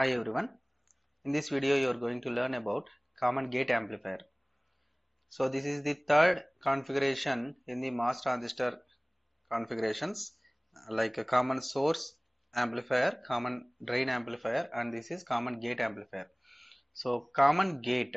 Hi everyone. In this video you are going to learn about common gate amplifier. So this is the third configuration in the MOS transistor configurations uh, like a common source amplifier, common drain amplifier and this is common gate amplifier. So common gate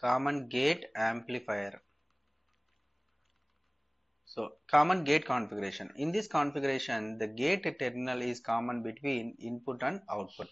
common gate amplifier so common gate configuration. In this configuration, the gate terminal is common between input and output.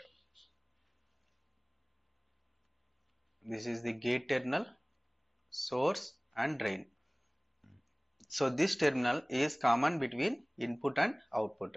This is the gate terminal, source and drain. So this terminal is common between input and output.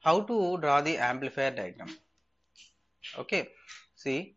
How to draw the amplifier diagram? Okay, see,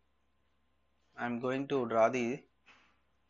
I am going to draw the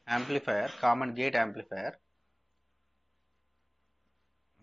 amplifier, common gate amplifier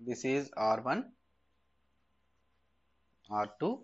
this is R1, R2,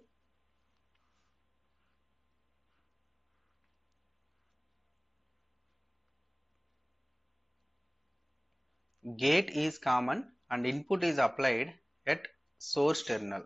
gate is common and input is applied at source terminal.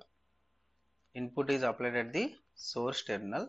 Input is applied at the source terminal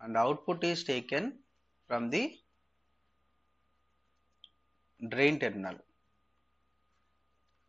and output is taken from the drain terminal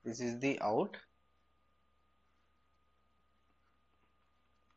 this is the out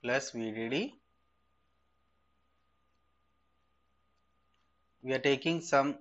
plus VDD. We are taking some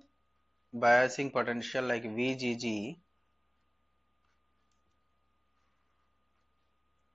biasing potential like VGG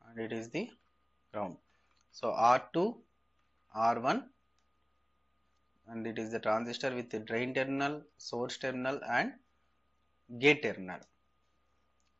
and it is the ground. So R2, R1 and it is the transistor with the drain terminal, source terminal and gate terminal.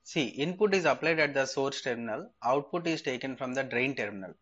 See, input is applied at the source terminal, output is taken from the drain terminal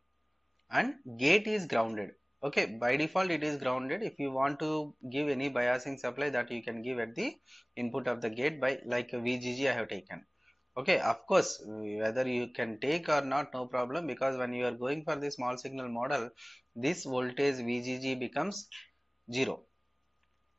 and gate is grounded. Okay, by default it is grounded. If you want to give any biasing supply that you can give at the input of the gate by like VGG I have taken. Okay, of course, whether you can take or not, no problem because when you are going for the small signal model, this voltage VGG becomes 0.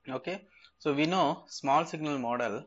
Okay, so we know small signal model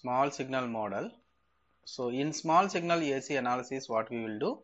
small signal model. So in small signal AC analysis what we will do?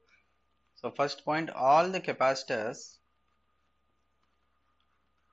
So first point all the capacitors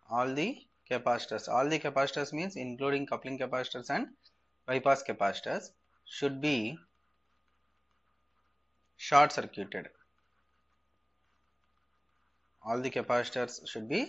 all the capacitors all the capacitors means including coupling capacitors and bypass capacitors should be short circuited all the capacitors should be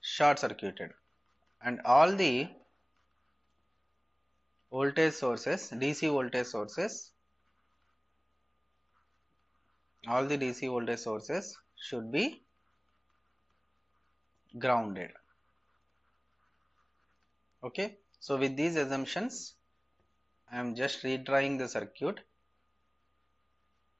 short circuited and all the voltage sources DC voltage sources. All the DC voltage sources should be grounded. Okay so with these assumptions I am just redrawing the circuit.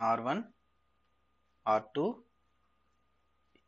R1 R2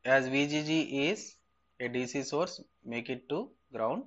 as VGG is a DC source make it to ground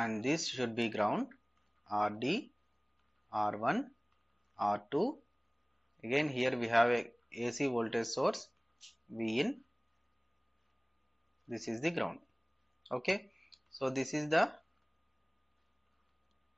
and this should be ground RD, R1, R2. Again here we have a AC voltage source V in. This is the ground. Okay. So this is the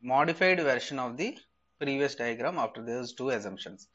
modified version of the previous diagram after those two assumptions.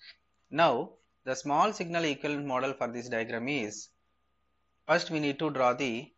Now the small signal equivalent model for this diagram is first we need to draw the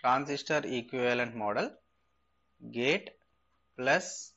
transistor equivalent model gate plus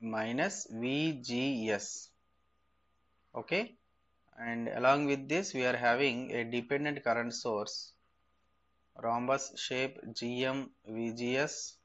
minus VGS okay? And along with this we are having a dependent current source. Rhombus shape GM VGS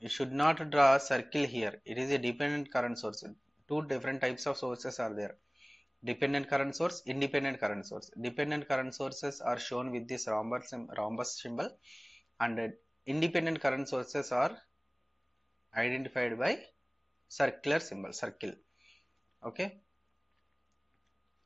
you should not draw a circle here. It is a dependent current source. Two different types of sources are there dependent current source independent current source. Dependent current sources are shown with this rhombus, rhombus symbol. And independent current sources are identified by circular symbol circle. Okay?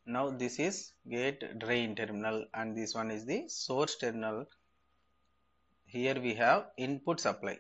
Now this is gate drain terminal and this one is the source terminal. Here we have input supply.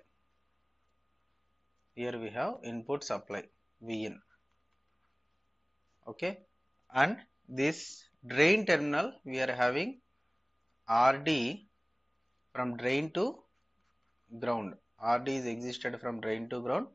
Here we have input supply Vin okay and this drain terminal we are having RD from drain to ground. RD is existed from drain to ground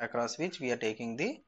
across which we are taking the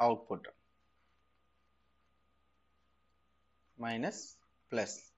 output. Minus plus.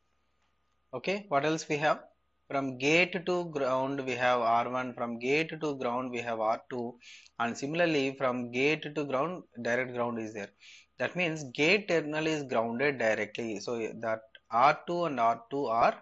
Okay what else we have from gate to ground we have R1 from gate to ground we have R2 and similarly from gate to ground direct ground is there. That means gate terminal is grounded directly so that R2 and R2 are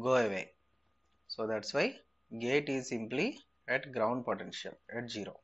go away. So that's why gate is simply at ground potential at zero.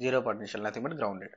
Zero potential nothing but grounded.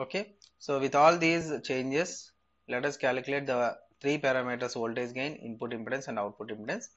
Okay? So with all these changes let us calculate the three parameters voltage gain input impedance and output impedance.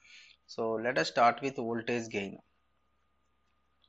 So let us start with voltage gain.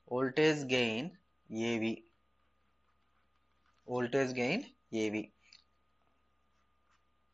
Voltage gain AV voltage gain AV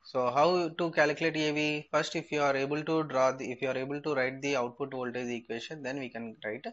so how to calculate AV first if you are able to draw the if you are able to write the output voltage equation then we can write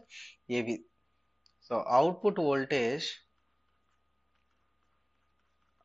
AV so output voltage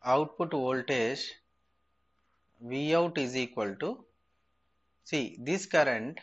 output voltage V out is equal to see this current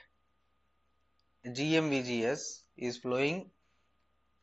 GMVGS is flowing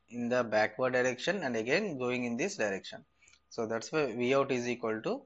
in the backward direction and again going in this direction. So that's why V out is equal to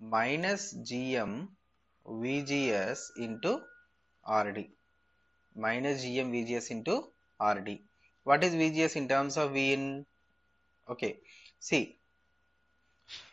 minus GM VGS into RD minus GM VGS into RD. What is VGS in terms of V in? Okay, see,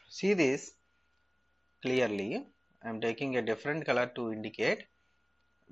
see this clearly. I am taking a different color to indicate.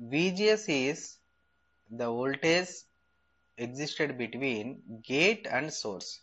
VGS is the voltage existed between gate and source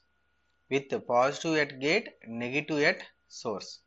with positive at gate negative at source.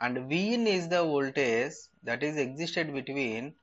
And Vin is the voltage that is existed between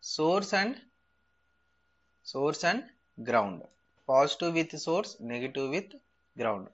source and source and ground. Positive with source negative with ground.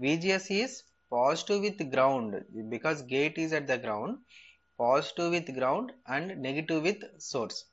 VGS is positive with ground because gate is at the ground positive with ground and negative with source.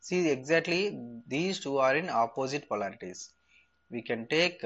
See exactly these two are in opposite polarities. We can take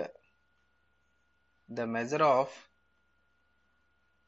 the measure of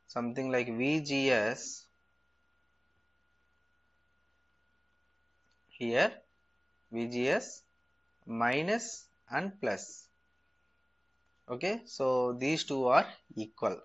something like VGS here VGS minus and plus. Okay so these two are equal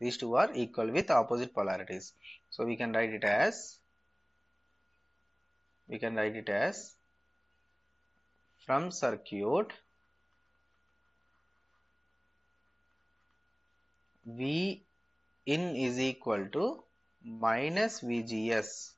these two are equal with opposite polarities. So we can write it as we can write it as from circuit V in is equal to minus VGS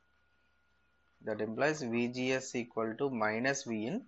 that implies VGS equal to minus V in.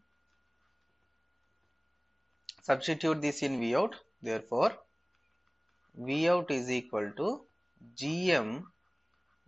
Substitute this in V out therefore V out is equal to GM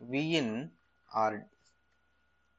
V in R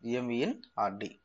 GM V in RD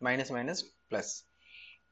minus minus plus.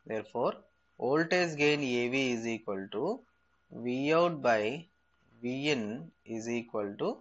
Therefore voltage gain AV is equal to V out by V in is equal to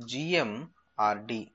Gm Rd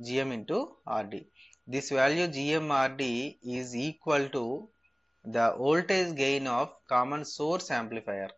Gm into Rd this value Gm Rd is equal to the voltage gain of common source amplifier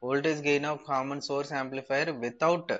voltage gain of common source amplifier without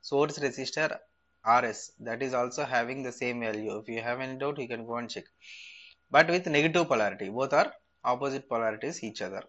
source resistor Rs that is also having the same value. If you have any doubt you can go and check. But with negative polarity both are opposite polarities each other.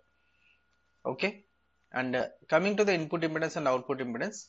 Okay? And uh, coming to the input impedance and output impedance.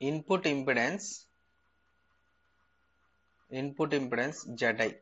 Input impedance input impedance Zi.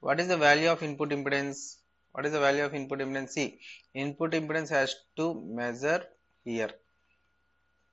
What is the value of input impedance what is the value of input impedance? Input impedance has to measure here.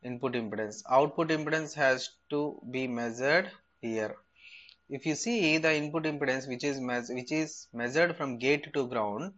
Input impedance. Output impedance has to be measured here. If you see the input impedance which is which is measured from gate to ground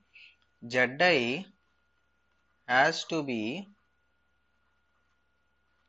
Zi has to be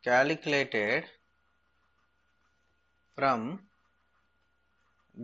calculated from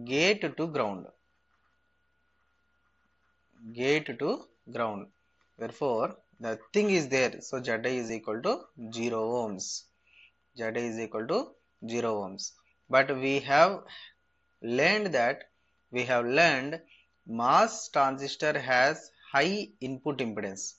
gate to ground gate to ground therefore the thing is there so Zi is equal to 0 ohms Zi is equal to 0 ohms but we have learned that we have learned MOS transistor has high input impedance.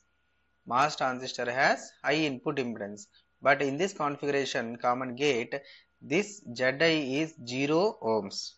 MOS transistor has high input impedance. But in this configuration common gate, this Zi is 0 ohms.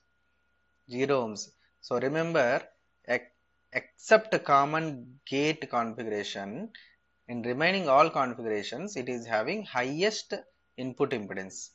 0 ohms. So remember, except common gate configuration, in remaining all configurations, it is having highest input impedance.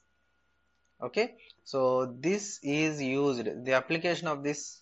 Okay, so this is used, the application of this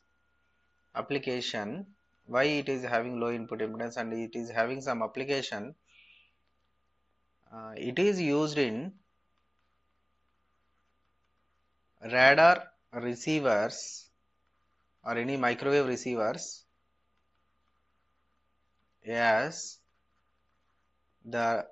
application, why it is having low input impedance and it is having some application, uh, it is used in radar receivers or any microwave receivers as the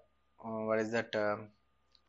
uh, what is that uh,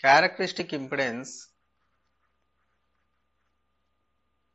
characteristic impedance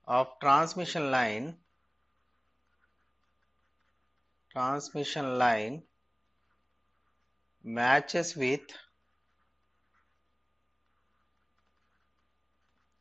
of transmission line transmission line matches with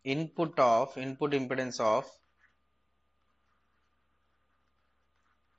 input of input impedance of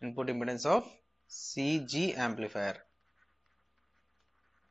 input impedance of CG amplifier.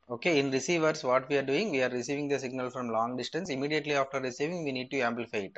Okay in receivers what we are doing we are receiving the signal from long distance. Immediately after receiving we need to amplify it.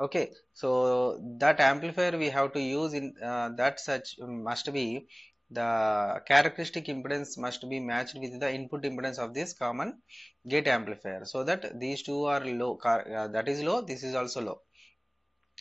Okay so that amplifier we have to use in uh, that such must be the characteristic impedance must be matched with the input impedance of this common gate amplifier. So that these two are low uh, that is low this is also low.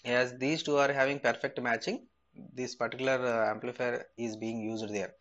As these two are having perfect matching this particular uh, amplifier is being used there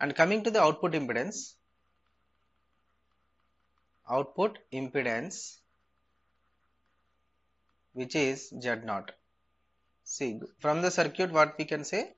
and coming to the output impedance output impedance which is Z0. See from the circuit what we can say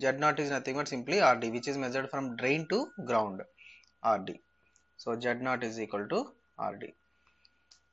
Z0 is nothing but simply RD which is measured from drain to ground RD. So Z0 is equal to RD.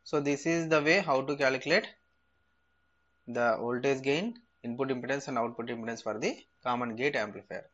So this is the way how to calculate the voltage gain, input impedance and output impedance for the common gate amplifier.